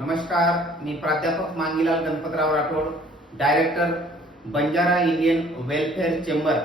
नमस्कार मी प्राध्यापक Mangilal Ganpatrao Rathod director Banjara Indian welfare chamber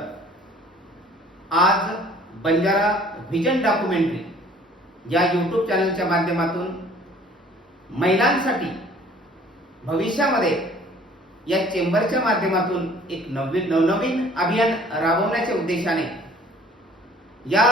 आज बंजारा व्हिजन डॉक्युमेंटरी या यूट्यूब चॅनलच्या माध्यमातून महिलांसाठी भविष्यामध्ये या चेंबरच्या माध्यमातून एक नवीन नवनवीन अभियान राबवण्याच्या उद्देशाने या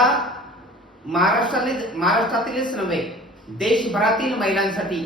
महाराष्ट्रातील महाराष्ट्रातीलच नव्हे देशभरातील महिलांसाठी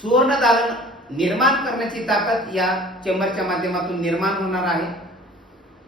सुवर्ण दालन निर्माण करण्याची ताकद या चेंबरच्या माध्यमातून निर्माण होणार आहे.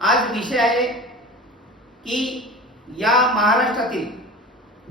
आज विषय आहे की या महाराष्ट्रातील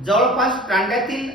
जवळपास तांड्यातील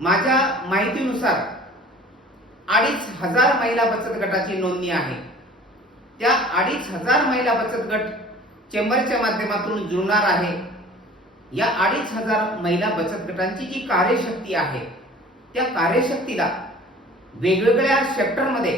माझ्या माहितीनुसार अडीच हजार महिला बचत गटाची नोंदणी आहे. त्या अडीच हजार महिला बचत गट चेंबरच्या माध्यमातून जुळणार आहे. या अडीच हजार महिला बचत गटांची जी कार्यशक्ती आहे त्या कार्यशक्तीला वेगवेगळ्या सेक्टरमध्ये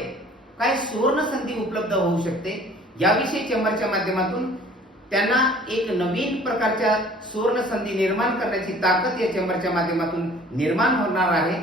काय सुवर्ण संधी उपलब्ध होऊ शकते. याविषयी चेंबरच्या माध्यमातून त्यांना एक नवीन प्रकारच्या सुवर्ण संधी निर्माण करण्याची ताकद या चेंबरच्या माध्यमातून निर्माण होणार आहे.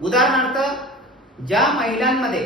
उदाहरणार्थ ज्या महिलांमध्ये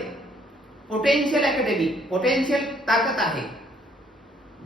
पोटेन्शियल अकॅडमी पोटेन्शियल ताकद आहे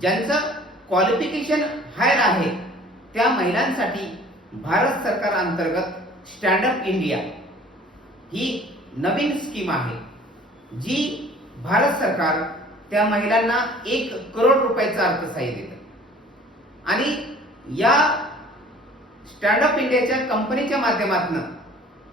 ज्यांचं क्वालिफिकेशन हायर आहे त्या महिलांसाठी भारत सरकार अंतर्गत स्टँडअप इंडिया ही नवीन स्कीम आहे. जी भारत सरकार त्या महिलांना एक करोड रुपयाचं अर्थसहाय्य देतं. आणि या स्टँडअप इंडियाच्या कंपनीच्या माध्यमातून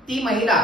ती महिला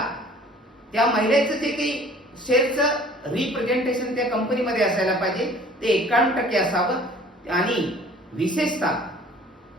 त्या महिलेचं जे काही शेअरचं रिप्रेझेंटेशन त्या कंपनीमध्ये असायला पाहिजे ते एकावन्न टक्के असावं. आणि विशेषतः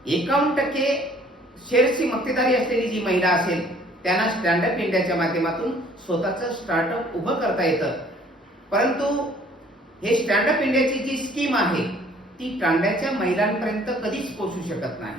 एकावन्न टक्के शेअर्सची मक्तेदारी असलेली जी महिला असेल त्यांना स्टँडअप इंडियाच्या माध्यमातून स्वतःचं स्टार्टअप उभं करता येतं. परंतु हे स्टँडअप इंडियाची जी स्कीम आहे ती टांड्याच्या महिलांपर्यंत कधीच पोचू शकत नाही.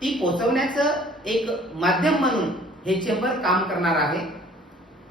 ती पोचवण्याचं एक माध्यम म्हणून हे चेंबर काम करणार आहे.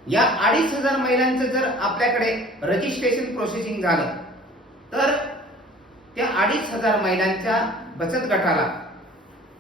या अडीच हजार महिलांचं जर आपल्याकडे रजिस्ट्रेशन प्रोसेसिंग झालं तर त्या अडीच हजार महिलांच्या बचत गटाला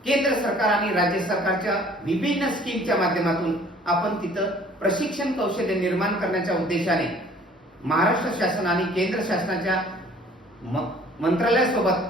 केंद्र सरकार आणि राज्य सरकारच्या विभिन्न स्कीमच्या माध्यमातून आपण तिथं प्रशिक्षण कौशल्य निर्माण करण्याच्या उद्देशाने महाराष्ट्र शासन आणि केंद्र शासनाच्या म- मंत्रालयासोबत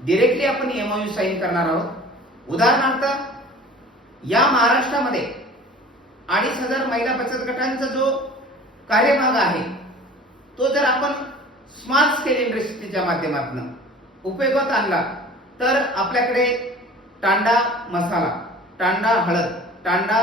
डिरेक्टली आपण एमओयू साईन करणार आहोत. उदाहरणार्थ या महाराष्ट्रामध्ये अडीच हजार महिला बचत गटांचा जो कार्यभाग आहे तो जर आपण स्मार्ट स्केल इंडस्ट्रीच्या माध्यमातून उपयोगात आणला तर आपल्याकडे टांडा मसाला टांडा हळद टांडा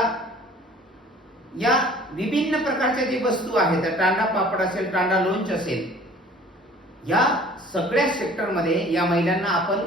या विभिन्न प्रकारच्या जी वस्तू आहेत टांडा पापड असेल टांडा लोंच असेल या सगळ्या सेक्टरमध्ये या महिलांना आपण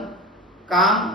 काम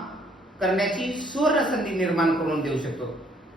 करण्याची सुवर्ण संधी निर्माण करून देऊ शकतो.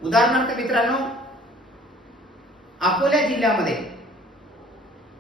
उदाहरणार्थ मित्रांनो अकोला जिल्ह्यामध्ये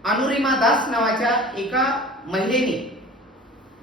अनुरिमा दास नावाच्या एका महिलेने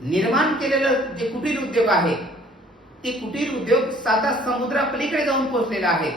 निर्माण केलेलं जे कुटीर उद्योग आहे ते कुटीर उद्योग साधा समुद्रापलीकडे जाऊन पोहोचलेला आहे.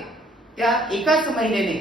त्या एकाच महिलेने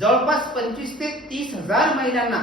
जवळपास पंचवीस ते तीस हजार महिलांना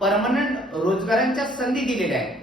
परमनंट रोजगारांच्या संधी दिलेल्या आहे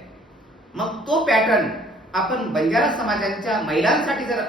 मग तो पॅटर्न आपण बंजारा समाजाच्या महिलांसाठी जर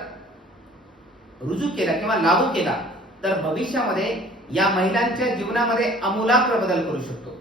रुजू केला किंवा लागू केला तर भविष्यामध्ये या महिलांच्या जीवनामध्ये अमूलाग्र बदल करू शकतो.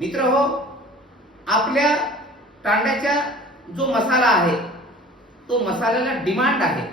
मित्र हो आपल्या तांड्याचा जो मसाला आहे तो मसाल्याला डिमांड आहे.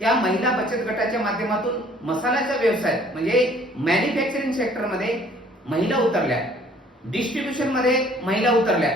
त्या महिला बचत गटाच्या माध्यमातून मसाल्याचा व्यवसाय म्हणजे मॅन्युफॅक्चरिंग सेक्टरमध्ये महिला उतरल्या डिस्ट्रीब्युशनमध्ये महिला उतरल्या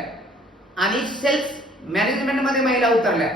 आणि सेल्स मॅनेजमेंटमध्ये महिला उतरल्या.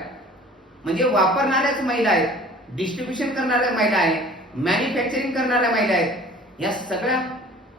म्हणजे वापरणाऱ्याच महिला आहेत डिस्ट्रीब्युशन करणाऱ्या महिला आहेत मॅन्युफॅक्चरिंग करणाऱ्या महिला आहेत या सगळ्या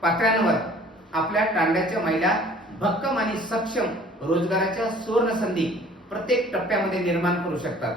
पातळ्यांवर आपल्या तांड्याच्या महिला भक्कम आणि सक्षम रोजगाराच्या सुवर्ण संधी प्रत्येक टप्प्यामध्ये निर्माण करू शकतात.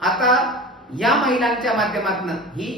आता या महिलांच्या माध्यमातून ही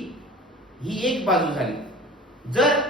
ही एक बाजू झाली. जर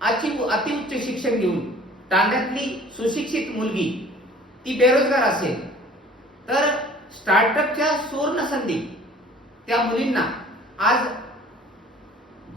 अति अतिउच्च शिक्षण घेऊन तांड्यातली सुशिक्षित मुलगी ती बेरोजगार असेल तर स्टार्टअपच्या सुवर्ण संधी त्या मुलींना आज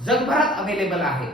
जगभरात अवेलेबल आहे.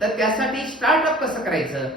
तर त्यासाठी स्टार्टअप कसं करायचं?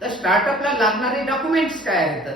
तर स्टार्टअपला लागणारे डॉक्युमेंट्स काय आहेत?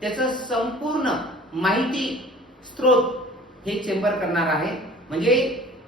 त्याचं संपूर्ण माहिती स्त्रोत हे चेंबर करणार आहे. म्हणजे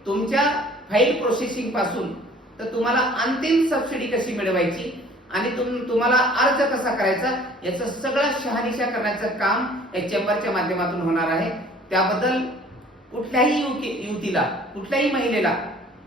तुमच्या फाईल प्रोसेसिंगपासून तर तुम्हाला अंतिम सबसिडी कशी मिळवायची आणि तुम तुम्हाला अर्ज कसा करायचा याचं सगळं शहानिशा करण्याचं काम या चेंबरच्या माध्यमातून होणार आहे. त्याबद्दल कुठल्याही युवती युवतीला कुठल्याही महिलेला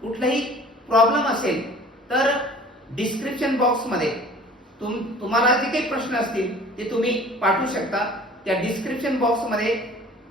कुठलाही प्रॉब्लेम असेल तर डिस्क्रिप्शन बॉक्समध्ये तुम तुम्हाला जे काही प्रश्न असतील ते तुम्ही पाठवू शकता. त्या डिस्क्रिप्शन बॉक्समध्ये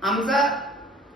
आमचा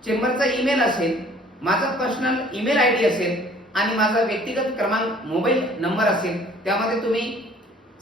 चेंबरचा ईमेल असेल माझा पर्सनल ईमेल आय डी असेल आणि माझा व्यक्तिगत क्रमांक मोबाईल नंबर असेल त्यामध्ये तुम्ही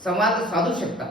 संवाद साधू शकता.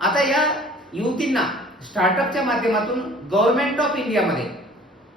आता या युवतींना स्टार्टअपच्या माध्यमातून गव्हर्नमेंट ऑफ इंडियामध्ये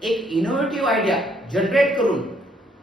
एक इनोव्हेटिव्ह आयडिया जनरेट करून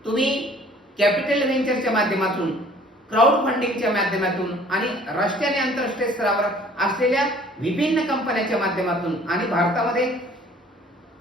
तुम्ही कॅपिटल व्हेंचरच्या माध्यमातून क्राऊड फंडिंगच्या माध्यमातून आणि राष्ट्रीय आणि आंतरराष्ट्रीय स्तरावर असलेल्या विभिन्न कंपन्यांच्या माध्यमातून आणि भारतामध्ये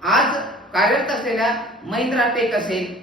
आज कार्यरत असलेल्या महिंद्रा टेक असेल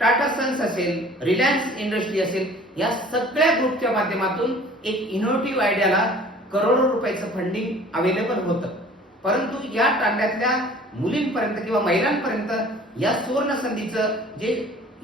टाटा सन्स असेल रिलायन्स इंडस्ट्री असेल या सगळ्या ग्रुपच्या माध्यमातून एक इनोव्हेटिव्ह आयडियाला करोडो रुपयाचं फंडिंग अवेलेबल होतं. परंतु या तांड्यातल्या मुलींपर्यंत किंवा महिलांपर्यंत या सुवर्ण संधीचं जे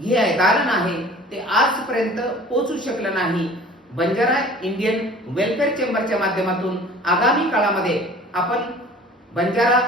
हे आहे कारण आहे ते आजपर्यंत पोहोचू शकलं नाही. बंजारा इंडियन वेलफेअर चेंबरच्या माध्यमातून आगामी काळामध्ये आपण Banjara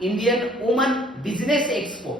Indian woman business expo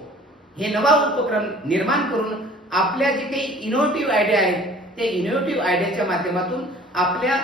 हे नवा उपक्रम निर्माण करून आपल्या जे काही इनोव्हेटिव्ह आयडिया आहेत ते इनोव्हेटिव्ह आयडियाच्या माध्यमातून आपल्या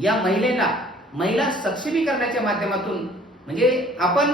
या महिलेला महिला सक्षमीकरणाच्या माध्यमातून म्हणजे आपण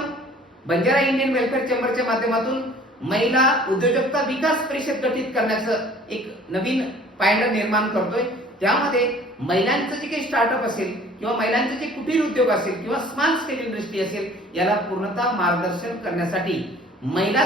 बंजारा इंडियन वेलफेअर चेंबरच्या माध्यमातून महिला उद्योजकता विकास परिषद गठीत करण्याचं एक नवीन पायंडा निर्माण करतोय. त्यामध्ये महिलांचं जे काही स्टार्टअप असेल किंवा महिलांचे जे कुटीर उद्योग असेल किंवा स्मॉल स्केल इंडस्ट्री असेल याला पूर्णतः मार्गदर्शन करण्यासाठी महिला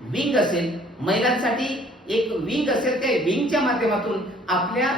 विंग असेल. महिलांसाठी एक विंग असेल त्या विंगच्या माध्यमातून आपल्या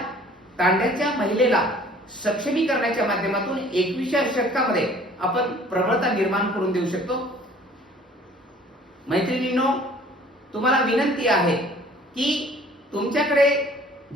तांड्याच्या महिलेला सक्षमीकरणाच्या माध्यमातून एकविसव्या शतकामध्ये आपण प्रबळता निर्माण करून देऊ शकतो. मैत्रिणींनो तुम्हाला विनंती आहे की तुमच्याकडे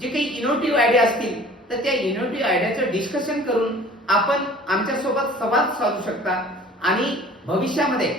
जे काही इनोव्हेटिव्ह आयडिया असतील तर त्या इनोव्हेटिव्ह आयडियाचं डिस्कशन करून आपण आमच्यासोबत संवाद साधू शकता. आणि भविष्यामध्ये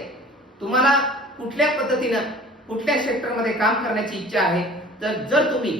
तुम्हाला कुठल्या पद्धतीनं कुठल्या सेक्टरमध्ये काम करण्याची इच्छा आहे तर जर तुम्ही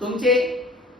तुमचे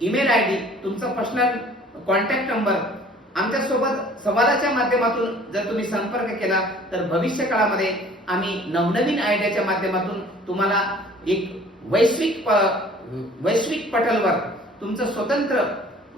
ईमेल आय डी तुमचा पर्सनल कॉन्टॅक्ट नंबर आमच्यासोबत संवादाच्या माध्यमातून जर तुम्ही संपर्क केला तर भविष्य काळामध्ये आम्ही नवनवीन आयडियाच्या माध्यमातून तुम्हाला एक वैश्विक वैश्विक पटलवर तुमचं स्वतंत्र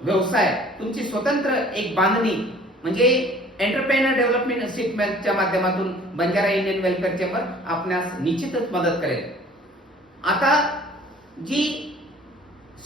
व्यवसाय तुमची स्वतंत्र एक बांधणी म्हणजे एंटरप्रेनर डेव्हलपमेंट असिस्टमेंटच्या माध्यमातून बंजारा इंडियन वेलफेअर चेंबर आपणास निश्चितच मदत करेल. आता जी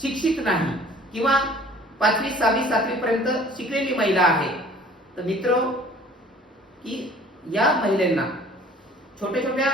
शिक्षित नाही किंवा पाचवी सहावी सातवी पर्यंत शिकलेली महिला आहे. तर मित्र की या महिलांना छोट्या छोट्या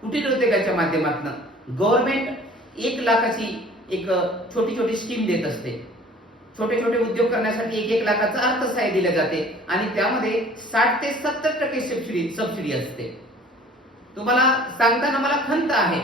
कुटीर उद्योगाच्या माध्यमातून गव्हर्नमेंट एक लाखाची एक छोटी छोटी स्कीम देत असते. छोटे छोटे उद्योग करण्यासाठी एक एक लाखाचं अर्थसहाय्य दिले जाते आणि त्यामध्ये साठ ते सत्तर टक्के सबसिडी सबसिडी असते. तुम्हाला सांगताना मला खंत आहे.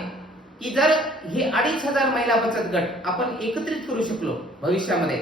की जर हे अडीच हजार महिला बचत गट आपण एकत्रित करू शकलो भविष्यामध्ये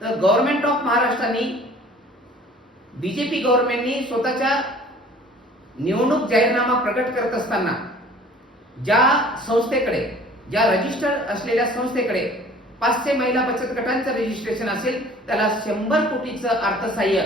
तर गव्हर्नमेंट ऑफ महाराष्ट्राने बीजेपी गव्हर्नमेंटनी स्वतःच्या निवडणूक जाहीरनामा प्रकट करत असताना ज्या संस्थेकडे ज्या रजिस्टर असलेल्या संस्थेकडे पाचशे महिला बचत गटांचं रजिस्ट्रेशन असेल त्याला शंभर कोटीचं अर्थसहाय्य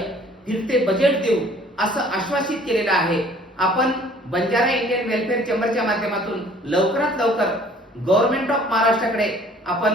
फिरते बजेट देऊ असं आश्वासित केलेलं आहे. आपण बंजारा इंडियन वेलफेअर चेंबरच्या माध्यमातून लवकरात लवकर गव्हर्नमेंट ऑफ महाराष्ट्राकडे आपण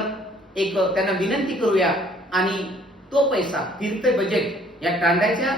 एक त्यांना विनंती करूया आणि तो पैसा फिरते बजेट या तांड्याच्या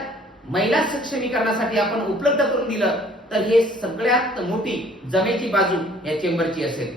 महिला सक्षमीकरणासाठी आपण उपलब्ध करून दिलं तर हे सगळ्यात मोठी जमेची बाजू या चेंबरची असेल.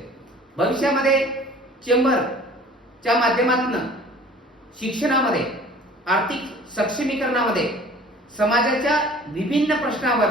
भविष्यामध्ये चेंबरच्या माध्यमातून शिक्षणामध्ये आर्थिक सक्षमीकरणामध्ये समाजाच्या विभिन्न प्रश्नावर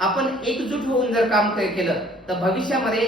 आपण एकजूट होऊन जर काम केलं तर भविष्यामध्ये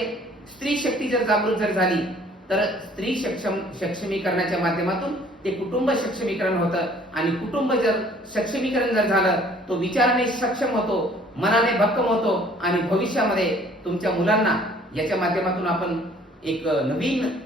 स्त्री शक्ती जर जागृत जर झाली तर स्त्री सक्षम सक्षमीकरणाच्या माध्यमातून ते कुटुंब सक्षमीकरण होतं. आणि कुटुंब जर सक्षमीकरण जर झालं तो विचाराने सक्षम होतो मनाने भक्कम होतो आणि भविष्यामध्ये तुमच्या मुलांना याच्या माध्यमातून आपण एक नवीन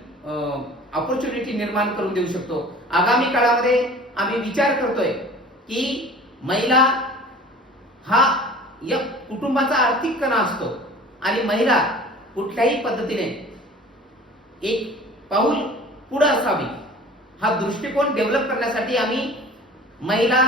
ऑपॉर्च्युनिटी निर्माण करून देऊ शकतो. आगामी काळामध्ये आम्ही विचार करतोय की महिला हा या कुटुंबाचा आर्थिक कणा असतो. आणि महिला कुठल्याही पद्धतीने एक पाऊल पुढे असावी. हा दृष्टिकोन डेव्हलप करण्यासाठी आम्ही महिला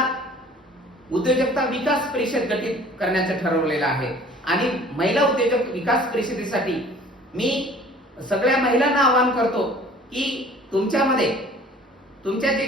उद्योजकता विकास परिषद गठीत करण्याचं ठरवलेलं आहे. आणि महिला उद्योजक विकास परिषदेसाठी मी सगळ्या महिलांना आवाहन करतो की तुमच्यामध्ये तुमच्या जे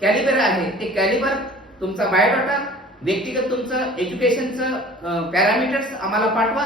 कॅलिबर आहे ते कॅलिबर तुमचा बायोडाटा व्यक्तिगत तुमचं एज्युकेशनचं पॅरामीटर्स आम्हाला पाठवा.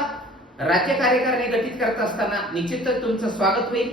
राज्य कार्यकारिणी गठीत करत असताना निश्चितच तुमचं स्वागत होईल.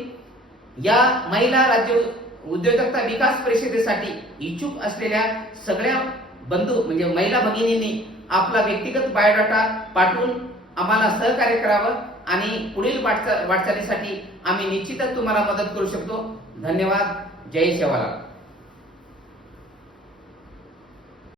या महिला राज्य उद्योजकता विकास परिषदेसाठी इच्छुक असलेल्या सगळ्या बंधू म्हणजे महिला भगिनींनी आपला व्यक्तिगत बायोडाटा पाठवून आम्हाला सहकार्य करावं आणि पुढील वाटचा वाटचालीसाठी आम्ही निश्चितच तुम्हाला मदत करू शकतो. धन्यवाद. जय शेवाला